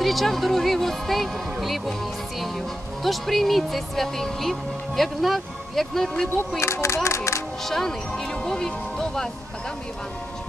зустрічав дорогих гостей хлібом і сіллю. Тож прийміть цей святий хліб як знак, як знак глибокої поваги, шани і любові до вас, Адаме Івановичу.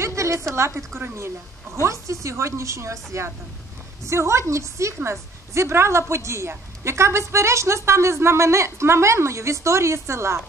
Жителі села Підкороміля, гості сьогоднішнього свята. Сьогодні всіх нас зібрала подія, яка безперечно стане знаменною в історії села.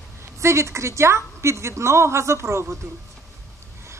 Це відкриття підвідного газопроводу.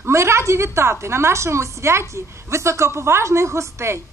Ми раді вітати на нашому святі високоповажних гостей,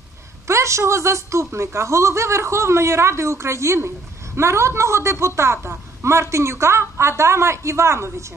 першого заступника голови Верховної Ради України, народного депутата Мартинюка Адама Івановича.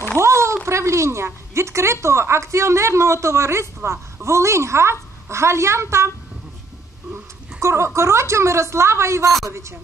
Голову правління відкритого акціонерного товариства Волиньгаз Гальянта Кор- Коротю Мирослава Івановича.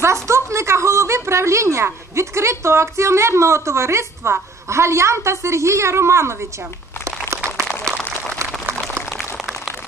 Заступника голови правління відкритого акціонерного товариства Гальянта Сергія Романовича.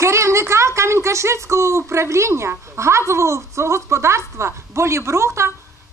Керівника Камінькаширського управління газового господарства Болібрухта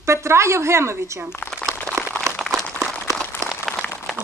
Петра Євгеновича.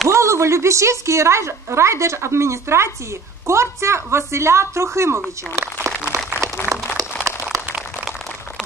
Голову Любішівської рай- райдержадміністрації Корця Василя Трохимовича.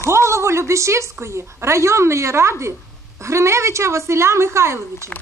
Голову Любішівської районної ради Гриневича Василя Михайловича.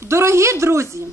Дорогі друзі,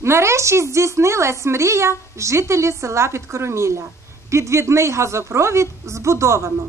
нарешті здійснилась мрія жителів села Підкороміля. Підвідний газопровід збудовано.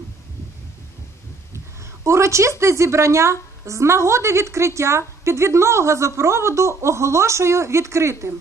Урочисте зібрання з нагоди відкриття підвідного газопроводу оголошую відкритим.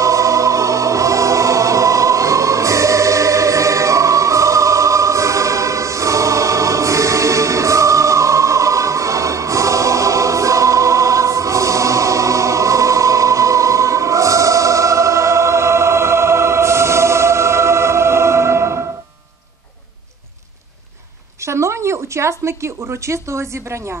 Урочистого зібрання,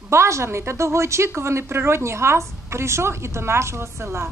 бажаний та довгоочікуваний природній газ прийшов і до нашого села.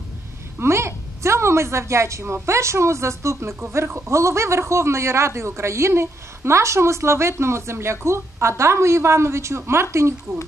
Ми цьому ми завдячуємо першому заступнику голови Верховної Ради України, нашому славетному земляку Адаму Івановичу Мартинюку.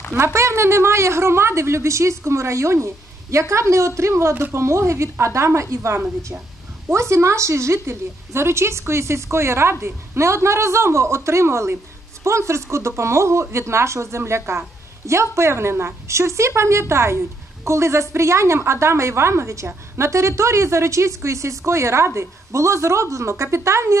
Напевне, немає громади в Любішівському районі, яка б не отримала допомоги від Адама Івановича. Ось і наші жителі Заручівської сільської ради неодноразово отримували спонсорську допомогу від нашого земляка. Я впевнена, що всі пам'ятають, коли за сприянням Адама Івановича на території Заручівської сільської ради було зроблено капітальні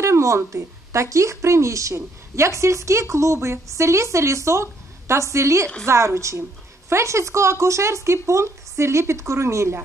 ремонти таких приміщень, як сільські клуби в селі Селісок та в селі Заручі, фельдшерсько-акушерський пункт в селі Підкоромілля.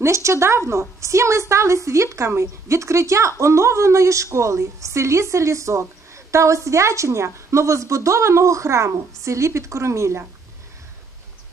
Нещодавно всі ми стали свідками відкриття оновленої школи в селі Селісок та освячення новозбудованого храму в селі Підкоромілля.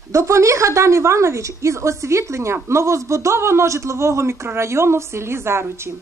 Допоміг Адам Іванович із освітленням новозбудованого житлового мікрорайону в селі Заручі.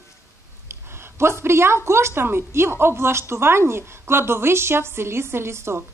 Посприяв коштами і в облаштуванні кладовища в селі Селісок.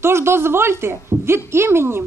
Тож дозвольте від імені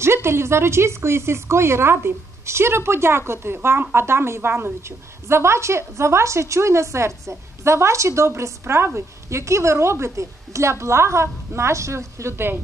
жителів Заручівської сільської ради щиро подякувати вам, Адаме Івановичу, за ваше, за ваше чуйне серце, за ваші добрі справи, які ви робите для блага наших людей.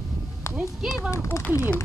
Низький вам уклін.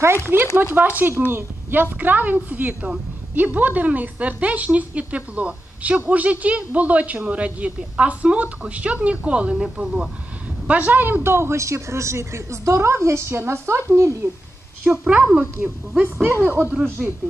Хай квітнуть ваші дні яскравим цвітом, і буде в них сердечність і тепло, щоб у житті було чому радіти, а смутку щоб ніколи не було. Бажаєм довго ще прожити, здоров'я ще на сотні літ, щоб правнуків ви встигли одружити,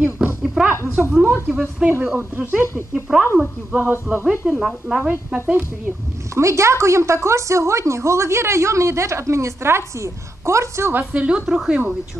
і, і пра- щоб внуків ви встигли одружити і правнуків благословити на, на, на цей світ. Ми дякуємо також сьогодні голові районної держадміністрації Корцю Василю Трохимовичу.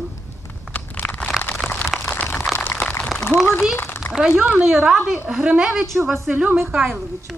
Голові районної ради Гриневичу Василю Михайловичу,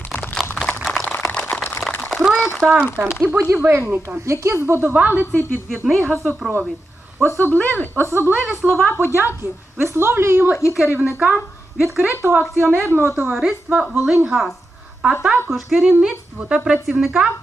проєктантам і будівельникам, які збудували цей підвідний газопровід. Особливі, особливі слова подяки висловлюємо і керівникам відкритого акціонерного товариства Волиньгаз, а також керівництву та працівникам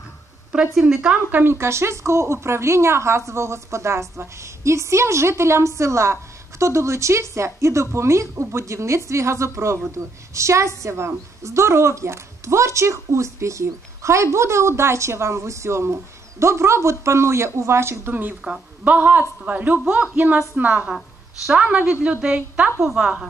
працівникам Камінькаширського управління газового господарства і всім жителям села, хто долучився і допоміг у будівництві газопроводу. Щастя вам, здоров'я, творчих успіхів! Хай буде удача вам в усьому. Добробут панує у ваших домівках, багатства, любов і наснага, шана від людей та повага.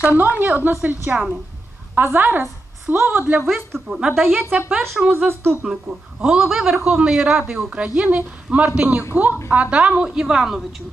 Шановні односельчани, а зараз слово для виступу надається першому заступнику голови Верховної Ради України Мартинюку Адаму Івановичу.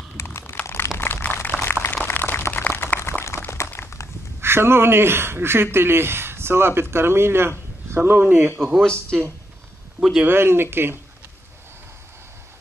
Шановні жителі села Підкармілля, шановні гості, будівельники,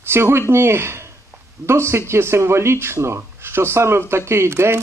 сьогодні досить символічно, що саме в такий день,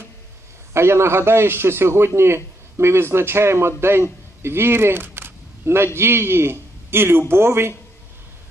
а я нагадаю, що сьогодні ми відзначаємо День віри, надії і любові,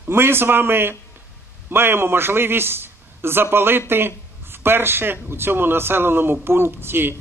ми з вами маємо можливість запалити вперше у цьому населеному пункті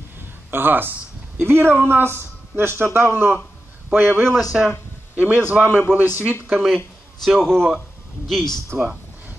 газ. Віра у нас нещодавно появилася, і ми з вами були свідками цього дійства.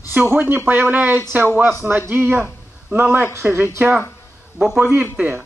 Сьогодні появляється у вас надія на легше життя, бо повірте,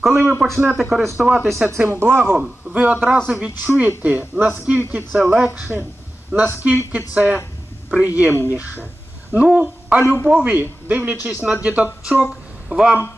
коли ви почнете користуватися цим благом, ви одразу відчуєте, наскільки це легше, наскільки це приємніше. Ну, а любові, дивлячись на діточок, вам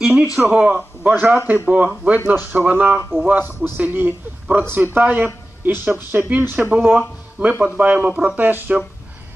і нічого бажати, бо видно, що вона у вас у селі процвітає. І щоб ще більше було, ми подбаємо про те, щоб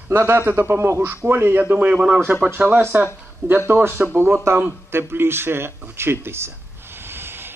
надати допомогу школі. Я думаю, вона вже почалася для того, щоб було там тепліше вчитися.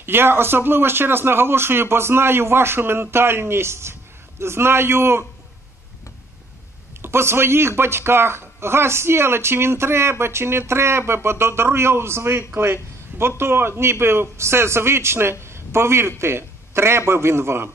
Я особливо ще раз наголошую, бо знаю вашу ментальність, знаю по своїх батьках. Газ є, чи він треба, чи не треба, бо до дорог звикли, бо то ніби все звичне. Повірте, треба він вам.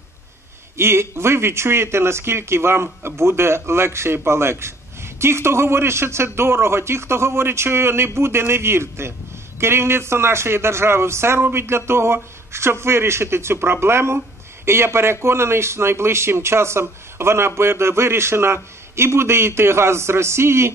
І ви відчуєте, наскільки вам буде легше і полегше. Ті, хто говорить, що це дорого, ті, хто говорить, що його не буде, не вірте. Керівництво нашої держави все робить для того, щоб вирішити цю проблему. І я переконаний, що найближчим часом вона буде вирішена і буде йти газ з Росії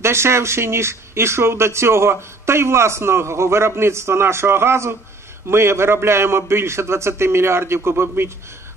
дешевший, ніж ішов до цього, та й власного виробництва нашого газу. Ми виробляємо більше 20 мільярдів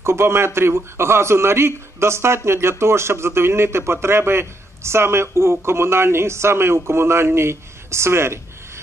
кубометрів газу на рік. Достатньо для того, щоб задовольнити потреби саме у комунальній, саме у комунальній сфері.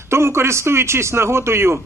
Тому, користуючись нагодою,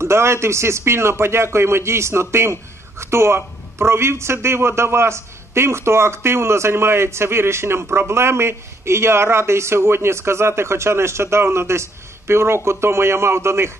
давайте всі спільно подякуємо дійсно тим, хто провів це диво до вас, тим, хто активно займається вирішенням проблеми. І я радий сьогодні сказати, хоча нещодавно десь півроку тому я мав до них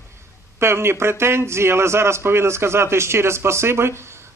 певні претензії, але зараз повинен сказати щире спасибі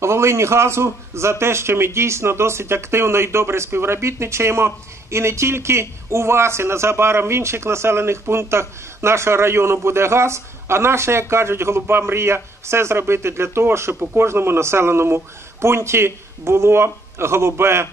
Волинь газу за те, що ми дійсно досить активно і добре співробітничаємо. І не тільки у вас, і незабаром в інших населених пунктах нашого району буде газ, а наша, як кажуть, голуба мрія все зробити для того, щоб у кожному населеному пункті було голубе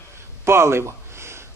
паливо.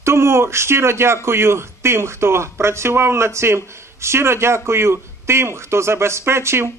Тому щиро дякую тим, хто працював над цим. Щиро дякую тим, хто забезпечив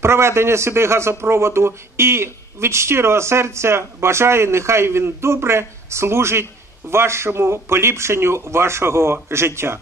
проведення сюди газопроводу. І від щирого серця бажаю, нехай він добре служить вашому поліпшенню вашого життя.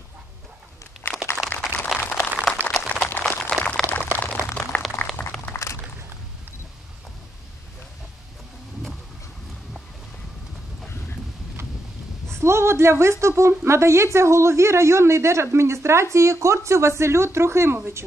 Слово для виступу надається голові районної держадміністрації Корцю Василю Трохимовичу.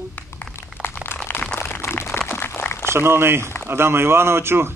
Шановний Адаме Івановичу,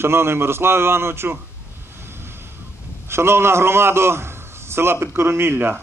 шановний Мирослав Івановичу, шановна громада села Підкоромілля.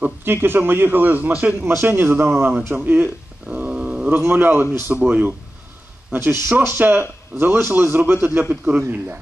От тільки що ми їхали машин, машині з Адамом Івановичем і е, розмовляли між собою. Значить, що ще залишилось зробити для Підкоромілля?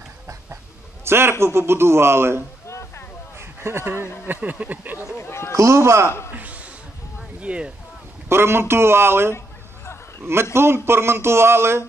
Церкву побудували. Клуба поремонтували. Медпункт поремонтували,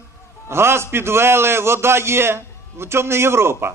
газ підвели, вода є. Ну чому не Європа?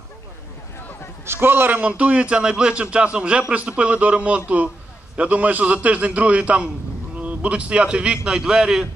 Школа ремонтується, найближчим часом вже приступили до ремонту. Я думаю, що за тиждень-другий там е, будуть стояти вікна і двері.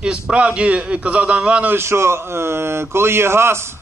І справді казав Дан Іванович, що е, коли є газ,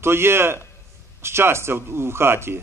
то є щастя в, в хаті.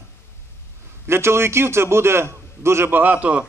Для чоловіків це буде дуже багато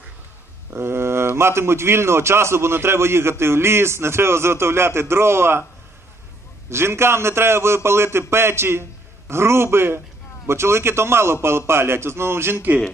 е, матимуть вільного часу, бо не треба їхати в ліс, не треба заготовляти дрова. Жінкам не треба буде палити печі, груби, бо чоловіки то мало палять, в основному жінки.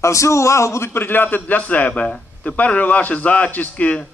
А всю увагу будуть приділяти для себе. Тепер же ваші зачіски,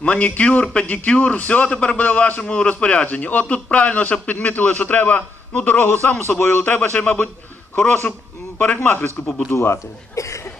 манікюр, педикюр, все тепер буде в вашому розпорядженні. От тут правильно, щоб підмітили, що треба, ну, дорогу само собою, але треба ще, мабуть, хорошу парикмахерську побудувати.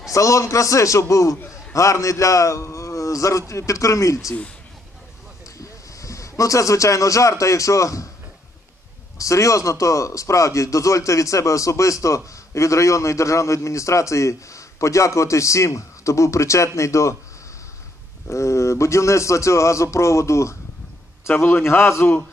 Салон краси, щоб був гарний для е, підкормільців. Ну, це, звичайно, жарт, а якщо серйозно, то справді дозвольте від себе особисто від районної державної адміністрації подякувати всім, хто був причетний до будівництва цього газопроводу. Це Волиньгазу,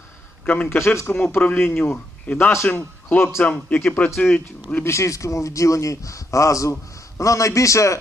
Камінь-Каширському управлінню і нашим хлопцям, які працюють в Любішівському відділенні газу. Ну, найбільше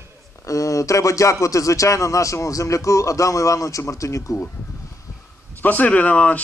е, треба дякувати, звичайно, нашому земляку Адаму Івановичу Мартинюку. Спасибі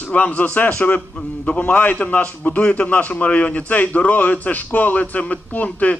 вам за все, що ви допомагаєте наш, будуєте в нашому районі. Це і дороги, це школи, це медпункти.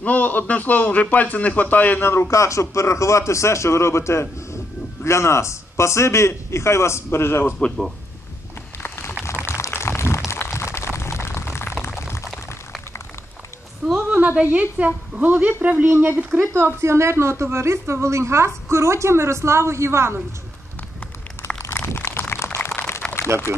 Ну, одним словом, вже пальців не вистачає на руках, щоб перерахувати все, що ви робите для нас. Спасибі і хай вас береже Господь Бог. Слово надається голові правління відкритого акціонерного товариства Волиньгаз Короті Мирославу Івановичу. Дякую.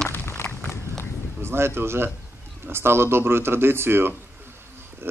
Ви знаєте, вже стало доброю традицією е,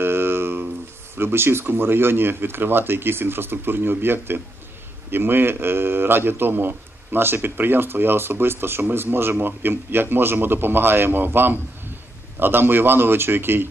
в Любешівському районі відкривати якісь інфраструктурні об'єкти. І ми е, раді тому, наше підприємство, я особисто, що ми зможемо і як можемо допомагаємо вам, Адаму Івановичу, який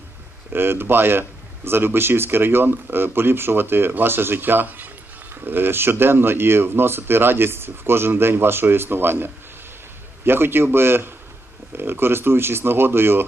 е, дбає за Любешівський район, е, поліпшувати ваше життя щоденно і вносити радість в кожен день вашого існування. Я хотів би, користуючись нагодою,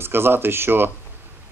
сказати, що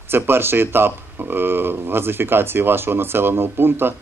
це перший етап в газифікації вашого населеного пункту.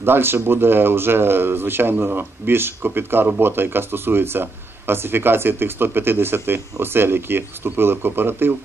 Далі буде вже, звичайно, більш копітка робота, яка стосується газифікації тих 150 осель, які вступили в кооператив.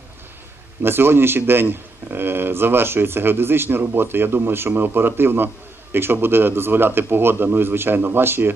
На сьогоднішній день е, завершуються геодезичні роботи. Я думаю, що ми оперативно, якщо буде дозволяти погода, ну і звичайно, ваші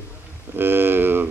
е,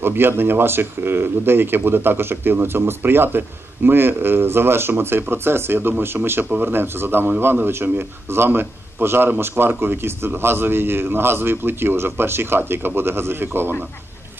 об'єднання ваших е, людей, яке буде також активно цьому сприяти. Ми завершимо цей процес. Я думаю, що ми ще повернемося з Адамом Івановичем і з вами пожаримо шкварку в якійсь газовій на газовій плиті, вже в першій хаті, яка буде газифікована.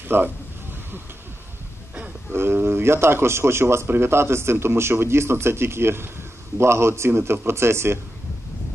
Так. Е, Я також хочу вас привітати з цим, тому що ви дійсно це тільки благо оціните в процесі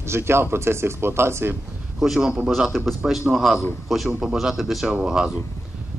життя, в процесі експлуатації. Хочу вам побажати безпечного газу, хочу вам побажати дешевого газу,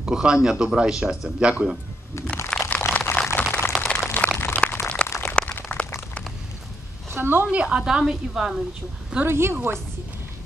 кохання, добра і щастя. Дякую. Шановний Адаме Івановичу, дорогі гості,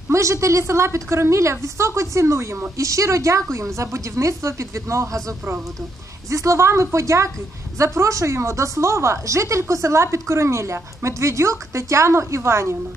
ми, жителі села Підкороміля, високо цінуємо і щиро дякуємо за будівництво підвідного газопроводу. Зі словами подяки запрошуємо до слова жительку села Підкороміля Медведюк Тетяну Іванівну.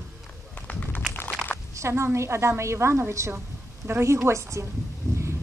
Шановний Адаме Івановичу, дорогі гості,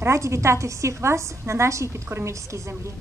раді вітати всіх вас на нашій підкормільській землі.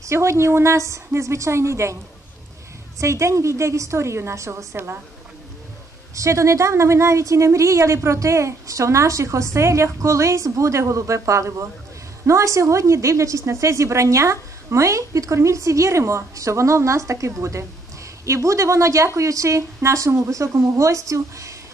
Сьогодні у нас незвичайний день. Цей день війде в історію нашого села. Ще донедавна ми навіть і не мріяли про те, що в наших оселях колись буде голубе паливо. Ну а сьогодні, дивлячись на це зібрання, ми, підкормільці, віримо, що воно в нас таки буде. І буде воно дякуючи нашому високому гостю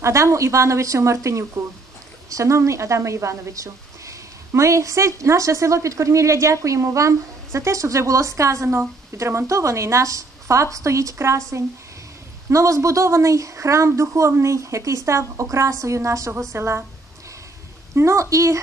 Адаму Івановичу Мартинюку. Шановний Адаме Івановичу, ми все наше село Підкормілля дякуємо вам за те, що вже було сказано. Відремонтований наш ФАП стоїть красень, новозбудований храм духовний, який став окрасою нашого села. Ну і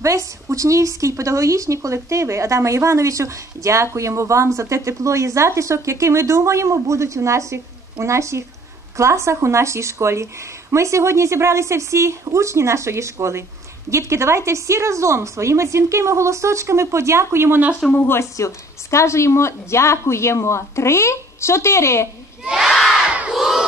весь учнівський педагогічні колективи Адама Івановичу дякуємо вам за те тепло і затишок, який ми думаємо будуть у наших, у наших класах, у нашій школі. Ми сьогодні зібралися всі учні нашої школи. Дітки, давайте всі разом своїми дзвінкими голосочками подякуємо нашому гостю. Скажемо дякуємо. Три, чотири. Дякуємо!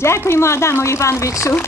Дякуємо Адаму Івановичу.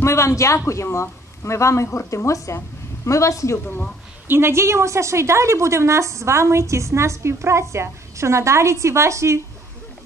Ми вам дякуємо, ми вами гордимося, ми вас любимо. І надіємося, що й далі буде в нас з вами тісна співпраця, що надалі ці ваші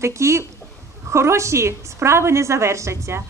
такі хороші справи не завершаться.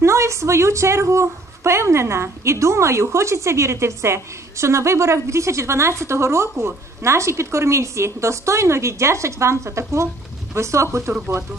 Ну і в свою чергу впевнена і думаю, хочеться вірити в це, що на виборах 2012 року наші підкормільці достойно віддячать вам за таку високу турботу.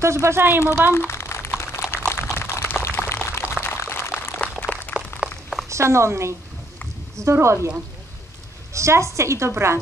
Тож бажаємо вам. Шановний, здоров'я, щастя і добра,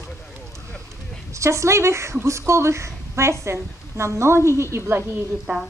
щасливих бускових весен на многії і благії літа.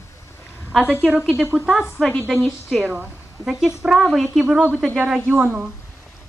А за ті роки депутатства віддані щиро, за ті справи, які ви робите для району,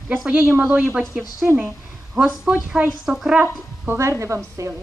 для своєї малої батьківщини, Господь хай стократ поверне вам сили.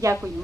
Дякуємо.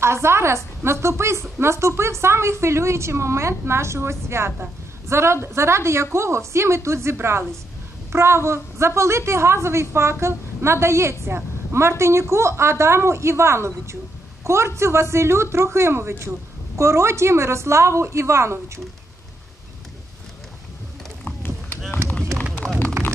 А зараз наступив, наступив самий хвилюючий момент нашого свята, заради, заради якого всі ми тут зібрались. Право запалити газовий факел надається Мартинюку Адаму Івановичу, Корцю Василю Трохимовичу, Короті Мирославу Івановичу.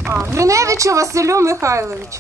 А, Гриневичу Василю Михайловичу.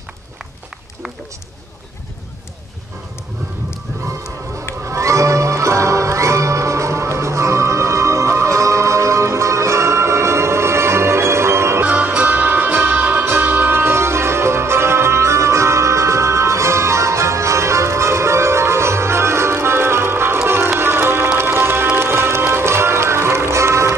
Просимо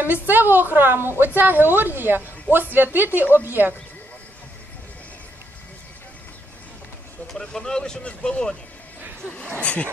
настоятеля місцевого храму отця Георгія освятити об'єкт. Переконали, що не з балонів.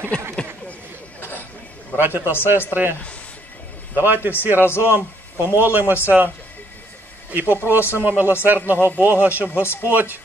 Браті та сестри, давайте всі разом помолимося і попросимо милосердного Бога, щоб Господь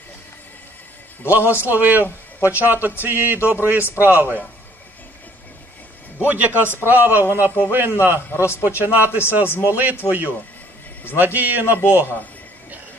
благословив початок цієї доброї справи. Будь-яка справа вона повинна розпочинатися з молитвою, з надією на Бога,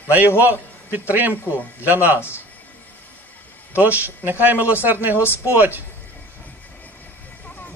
на Його підтримку для нас. Тож, нехай милосердний Господь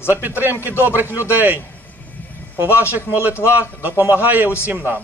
за підтримки добрих людей по ваших молитвах допомагає усім нам.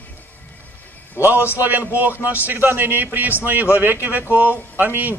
Благословен Бог наш всегда ныне и присно и во веки веков. Аминь.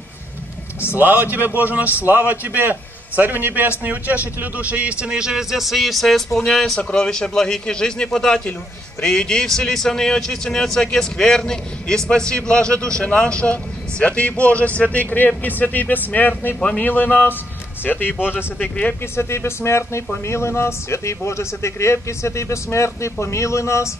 Слава Тебе, Боже наш, слава Тебе, Царю Небесный, Утешителю души истины, и же везде сии, все исполняя сокровища благих и жизни подателю. Приди и вселися в нее, очистенные от всякие скверны, и спаси блаже души наша. Святый Боже, святый крепкий, святый бессмертный, помилуй нас. Святый Боже, святый крепкий, святый бессмертный, помилуй нас. Святый Боже, святый крепкий, святый бессмертный, помилуй нас.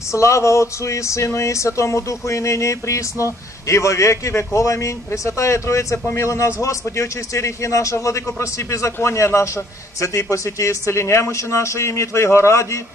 Слава Отцу и Сыну и Святому Духу и ныне и присно, и во веки веков. Аминь. Пресвятая Троица, помилуй нас, Господи, очисти грехи наши, Владыко, прости беззаконие наше. Святый посети исцели немощи наши, ими Твоего ради.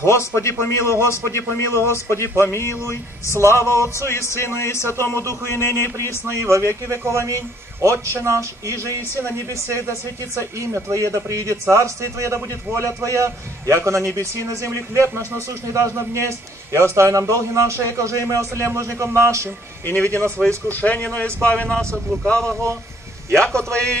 Господи, помилуй, Господи, помилуй, Господи, помилуй. Слава Отцу и Сыну и Святому Духу и ныне и присно, и во веки веков. Аминь. Отче наш, иже еси на небесах, да светится имя Твое, да приидет царствие Твое, да будет воля Твоя, яко на небеси и на земле хлеб наш насущный дашь нам днесь, и остави нам долги наши, яко же и мы остальным нужником нашим, и не веди нас в свои искушения, но избави нас от лукавого. Яко Твое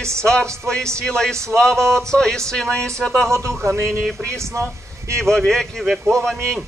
есть царство, и сила, и слава Отца, и Сына, и Святого Духа, ныне и присно, и во веки веков. Аминь.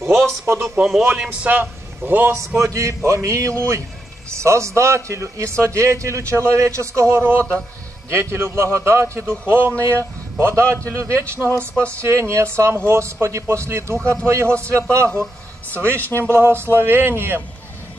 Господу помолимся, Господи помилуй, Создателю и Содетелю человеческого рода, Детелю благодати духовные, подателю вечного спасения, сам Господи, после Духа Твоего Святаго, с вышним благословением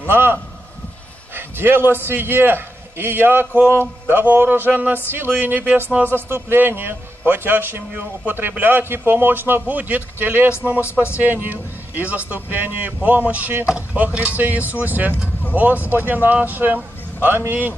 на дело сие, и яко да вооруженно силу и небесного заступления, хотящим ее употреблять и помощно будет к телесному спасению и заступлению и помощи во Христе Иисусе, Господе нашим. Аминь.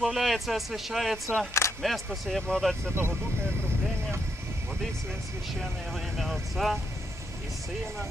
Благословляется и освящается место сие благодать Святого Духа и окрупления, воды свои священные во имя Отца и Сына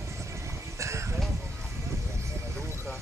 и Святого Духа.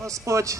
Господь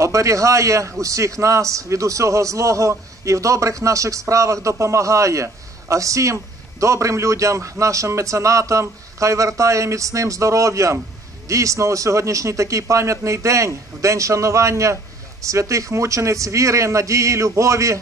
оберігає усіх нас від усього злого і в добрих наших справах допомагає. А всім добрим людям, нашим меценатам, хай вертає міцним здоров'ям. Дійсно, у сьогоднішній такий пам'ятний день, в день шанування святих мучениць віри, надії, любові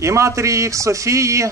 і матері їх Софії.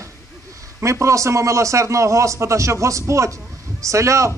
Ми просимо милосердного Господа, щоб Господь вселяв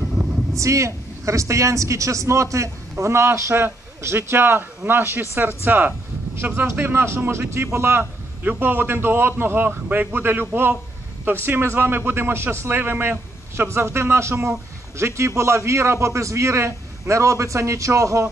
ці християнські чесноти в наше життя, в наші серця, щоб завжди в нашому житті була любов один до одного, бо як буде любов, то всі ми з вами будемо щасливими, щоб завжди в нашому житті була віра, бо без віри не робиться нічого.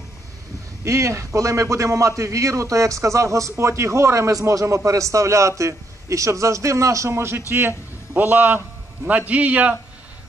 І коли ми будемо мати віру, то як сказав Господь, і гори ми зможемо переставляти. І щоб завжди в нашому житті була надія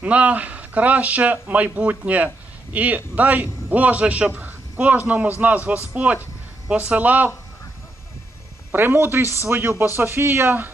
на краще майбутнє. І дай Боже, щоб кожному з нас Господь посилав премудрість свою, бо Софія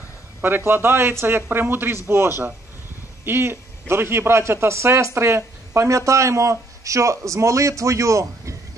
перекладається як премудрість Божа. І, дорогі браття та сестри, пам'ятаємо, що з молитвою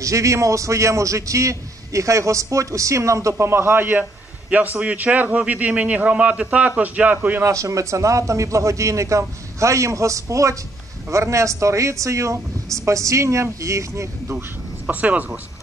живімо у своєму житті, і хай Господь усім нам допомагає. Я в свою чергу від імені громади також дякую нашим меценатам і благодійникам. Хай їм Господь верне сторицею спасінням їхніх душ. Спаси вас, Господи.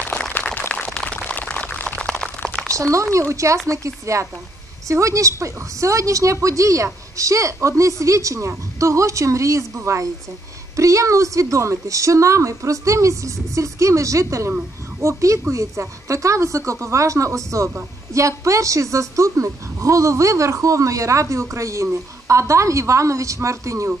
Шановні учасники свята, сьогодніш... сьогоднішня подія ще одне свідчення того, що мрії збуваються. Приємно усвідомити, що нами, простими сільськими жителями, опікується така високоповажна особа, як перший заступник голови Верховної Ради України Адам Іванович Мартинюк.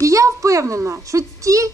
І я впевнена, що ті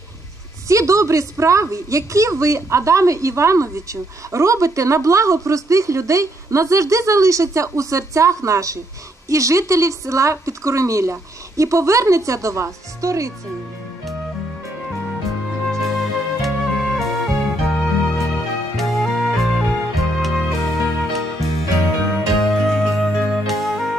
Всі добрі справи, які ви, Адаме Івановичу, робите на благо простих людей, назавжди залишаться у серцях наших і жителів села Підкоромілля і повернеться до вас сторицею.